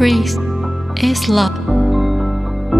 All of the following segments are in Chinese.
breath is love.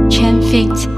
Chen Fit，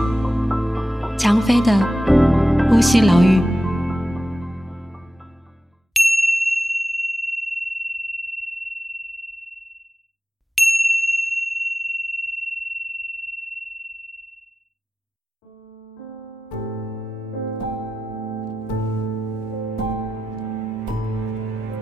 蔷薇的呼吸疗愈。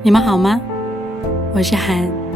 你们好吗？我是韩。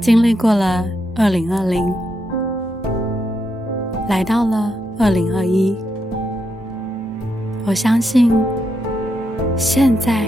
经历过了二零二零，来到了二零二一，我相信现在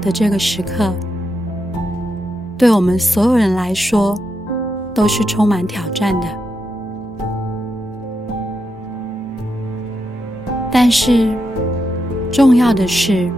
的这个时刻，对我们所有人来说都是充满挑战的。但是重要的是，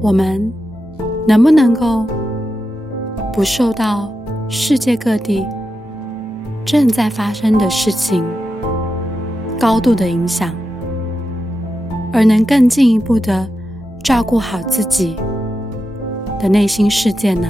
我们能不能够不受到世界各地正在发生的事情高度的影响，而能更进一步的照顾好自己的内心世界呢？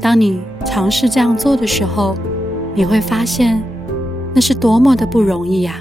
当你尝试这样做的时候，你会发现那是多么的不容易呀！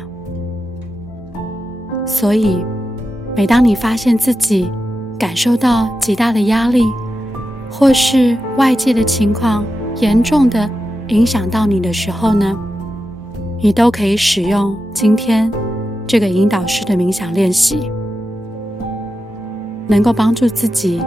所以，每当你发现自己感受到极大的压力，或是外界的情况严重的影响到你的时候呢，你都可以使用今天这个引导式的冥想练习，能够帮助自己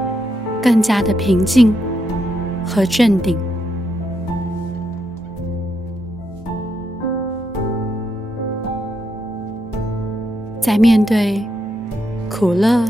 更加的平静和镇定。在面对苦乐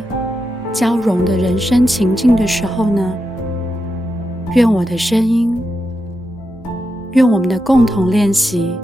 交融的人生情境的时候呢，愿我的声音，愿我们的共同练习，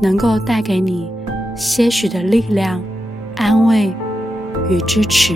能够带给你些许的力量、安慰与支持。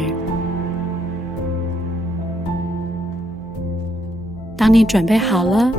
当你准备好了，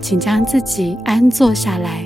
请将自己安坐下来。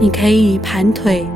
你可以盘腿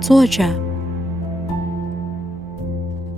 坐着，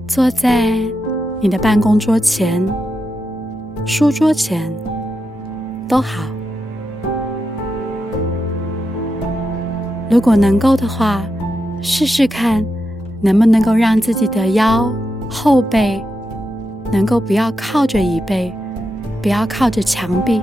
坐在。你的办公桌前、书桌前都好。如果能够的话，试试看能不能够让自己的腰、后背能够不要靠着椅背，不要靠着墙壁，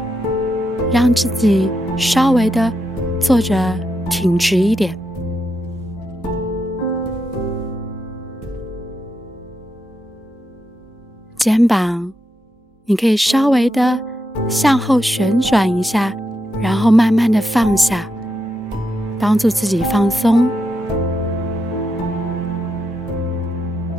让自己稍微的坐着挺直一点。肩膀，你可以稍微的向后旋转一下，然后慢慢的放下，帮助自己放松。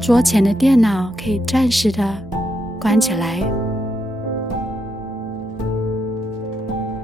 桌前的电脑可以暂时的关起来，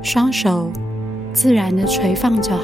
双手自然的垂放就好。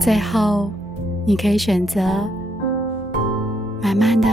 最后，你可以选择。慢慢的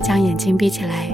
将眼睛闭起来，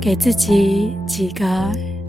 给自己几个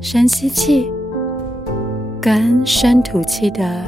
深吸气跟深吐气的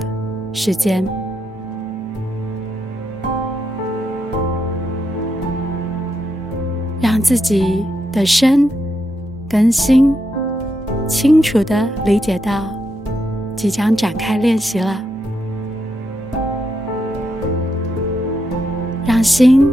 时间，让自己的身跟心清楚的理解到即将展开练习了。心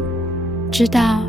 知道，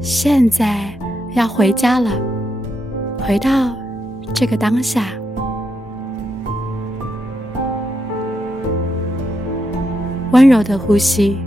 现在要回家了，回到这个当下，温柔的呼吸，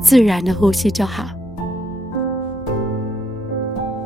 自然的呼吸就好。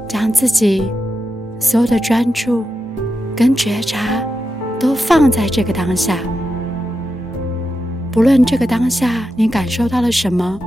将自己所有的专注跟觉察都放在这个当下。无论这个当下你感受到了什么，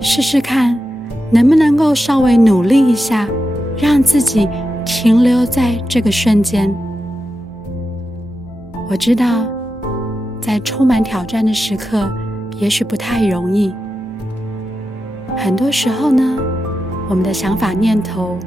试试看能不能够稍微努力一下，让自己停留在这个瞬间。我知道，在充满挑战的时刻，也许不太容易。很多时候呢，我们的想法念头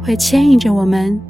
会牵引着我们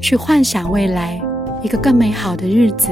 去幻想未来一个更美好的日子，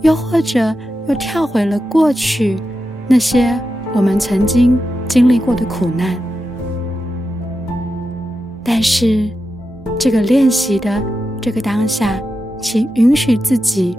又或者又跳回了过去那些我们曾经经历过的苦难。但是，这个练习的这个当下，请允许自己，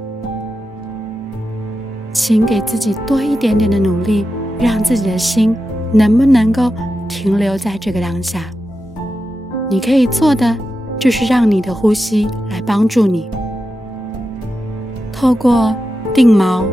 请给自己多一点点的努力，让自己的心能不能够停留在这个当下。你可以做的，就是让你的呼吸来帮助你，透过定锚，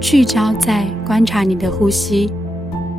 聚焦在观察你的呼吸，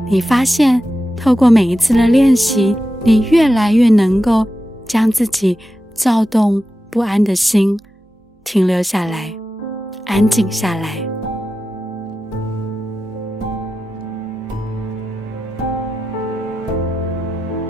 你发现透过每一次的练习，你越来越能够将自己躁动不安的心停留下来，安静下来。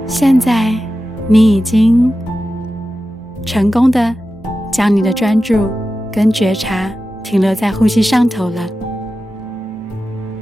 现在你已经。成功的将你的专注跟觉察停留在呼吸上头了。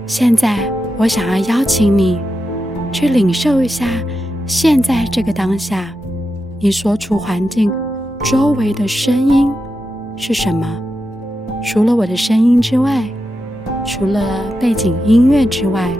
现在，我想要邀请你去领受一下，现在这个当下，你所处环境周围的声音是什么？除了我的声音之外，除了背景音乐之外，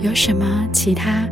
有什么其他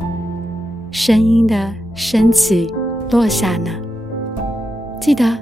声音的升起、落下呢？记得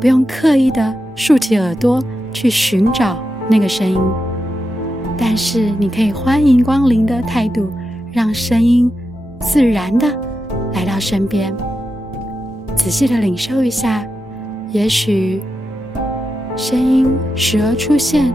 不用刻意的竖起耳朵去寻找那个声音，但是你可以欢迎光临的态度，让声音自然的来到身边，仔细的领受一下。也许声音时而出现，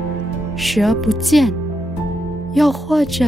时而不见，又或者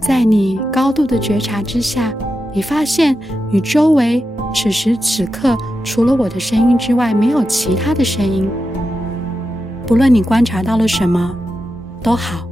在你高度的觉察之下，你发现与周围。此时此刻，除了我的声音之外，没有其他的声音。不论你观察到了什么，都好。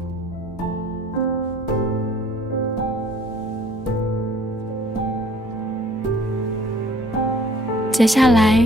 接下来，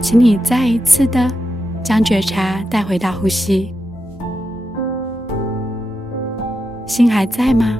请你再一次的将觉察带回到呼吸。心还在吗？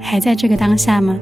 还在这个当下吗？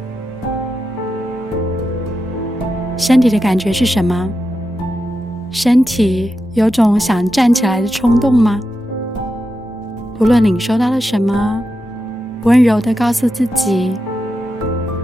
身体的感觉是什么？身体有种想站起来的冲动吗？不论领受到了什么，温柔的告诉自己：“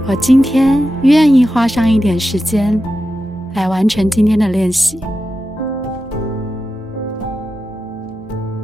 我今天愿意花上一点时间来完成今天的练习。”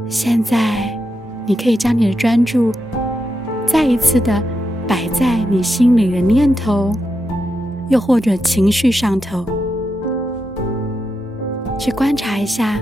现在，你可以将你的专注再一次的摆在你心里的念头。又或者情绪上头，去观察一下，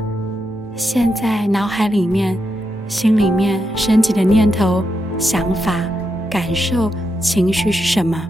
现在脑海里面、心里面升起的念头、想法、感受、情绪是什么？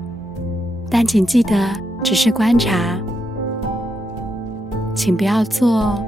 但请记得，只是观察，请不要做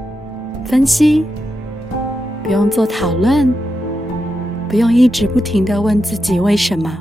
分析，不用做讨论，不用一直不停的问自己为什么。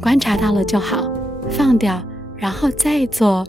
观察到了就好，放掉。然后再做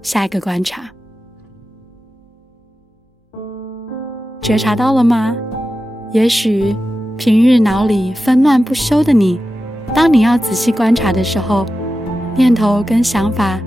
下一个观察，觉察到了吗？也许平日脑里纷乱不休的你，当你要仔细观察的时候，念头跟想法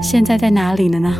现在在哪里了呢？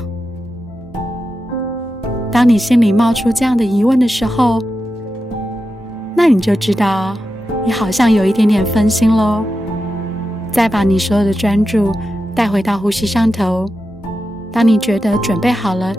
当你心里冒出这样的疑问的时候，那你就知道你好像有一点点分心喽。再把你所有的专注。带回到呼吸上头。当你觉得准备好了，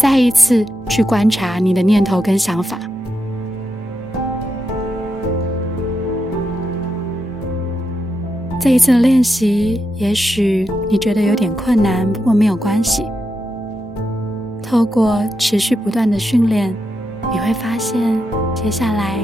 再一次去观察你的念头跟想法。这一次的练习，也许你觉得有点困难，不过没有关系。透过持续不断的训练，你会发现，接下来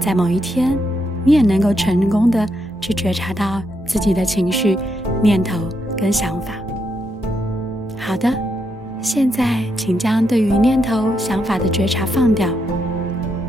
在某一天，你也能够成功的去觉察到自己的情绪、念头。跟想法，好的，现在请将对于念头、想法的觉察放掉，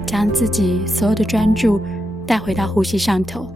将自己所有的专注带回到呼吸上头。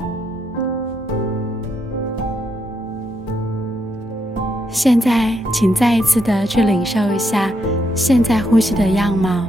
现在，请再一次的去领受一下现在呼吸的样貌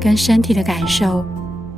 跟身体的感受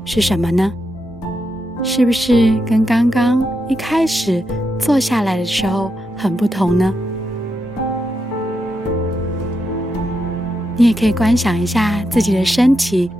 是什么呢？是不是跟刚刚一开始坐下来的时候很不同呢？你也可以观想一下自己的身体，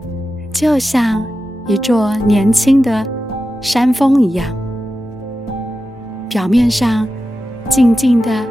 就像一座年轻的山峰一样，表面上静静的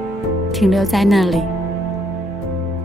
停留在那里，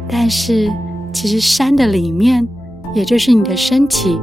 但是其实山的里面，也就是你的身体，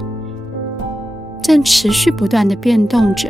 正持续不断的变动着。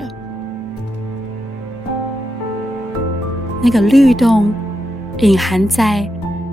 那个律动隐含在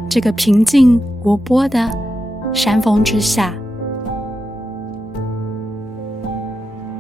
这个平静无波的山峰之下，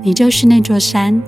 你就是那座山。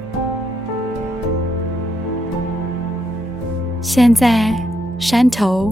现在，山头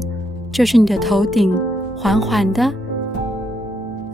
就是你的头顶，缓缓的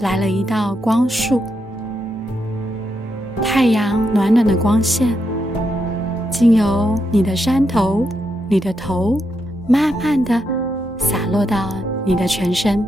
来了一道光束，太阳暖暖的光线，经由你的山头。你的头慢慢的洒落到你的全身。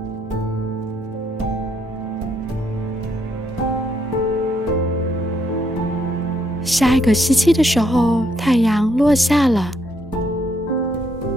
下一个吸气的时候，太阳落下了，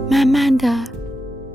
慢慢的，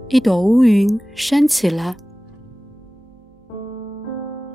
一朵乌云升起了。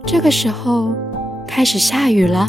这个时候开始下雨了，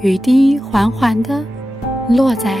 雨滴缓缓的落在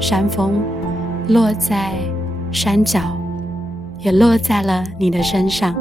山峰。落在山脚，也落在了你的身上。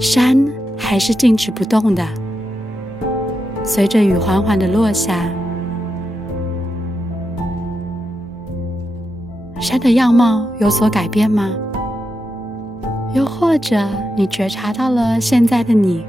山还是静止不动的，随着雨缓缓的落下，山的样貌有所改变吗？又或者你觉察到了现在的你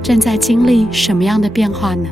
正在经历什么样的变化呢？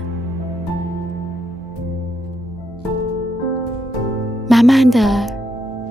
慢慢的，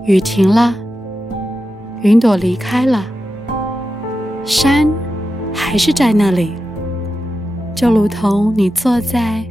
雨停了，云朵离开了，山还是在那里，就如同你坐在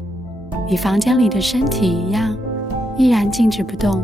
你房间里的身体一样，依然静止不动。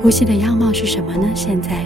呼吸的样貌是什么呢？现在？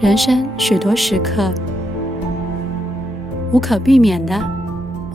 人生许多时刻，无可避免的，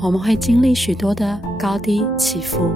我们会经历许多的高低起伏。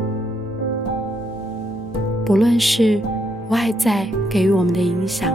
不论是外在给予我们的影响，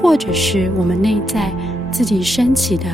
或者是我们内在自己升起的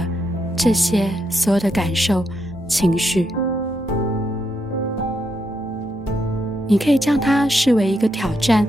这些所有的感受、情绪，你可以将它视为一个挑战，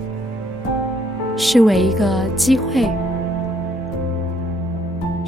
视为一个机会。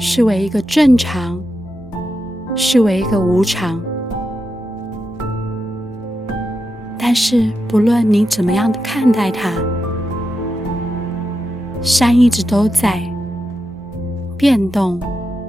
视为一个正常，视为一个无常。但是，不论你怎么样的看待它，山一直都在，变动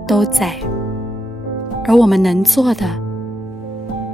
都在，而我们能做的，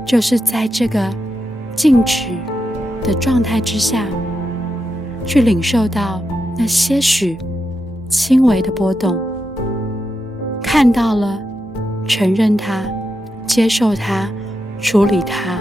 就是在这个静止的状态之下，去领受到那些许轻微的波动。看到了，承认它，接受它，处理它，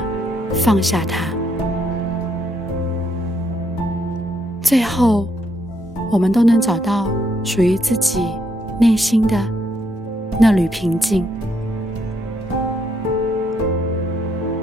放下它。最后，我们都能找到属于自己内心的那缕平静。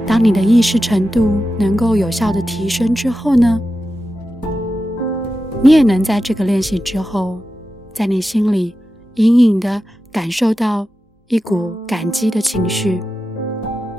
当你的意识程度能够有效的提升之后呢，你也能在这个练习之后，在你心里隐隐的。感受到一股感激的情绪，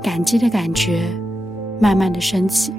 感激的感觉慢慢的升起。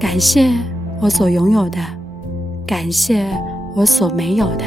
感谢我所拥有的，感谢我所没有的，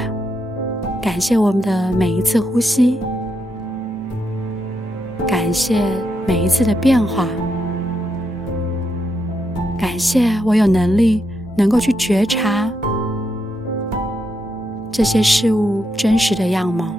感谢我们的每一次呼吸，感谢每一次的变化，感谢我有能力能够去觉察。这些事物真实的样貌，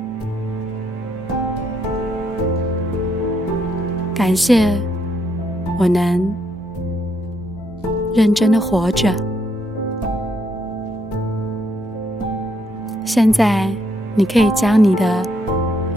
感谢我能认真的活着。现在，你可以将你的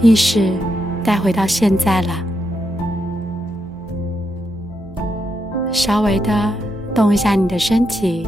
意识带回到现在了，稍微的动一下你的身体，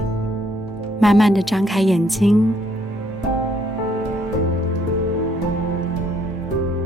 慢慢的张开眼睛。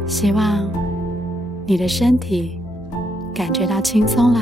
希望你的身体感觉到轻松了，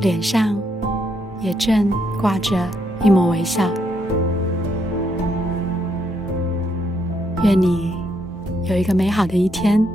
脸上也正挂着一抹微笑。愿你有一个美好的一天。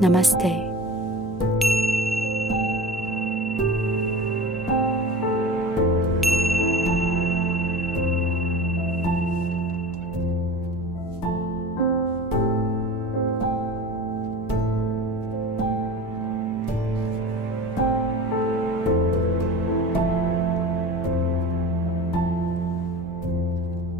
Namaste。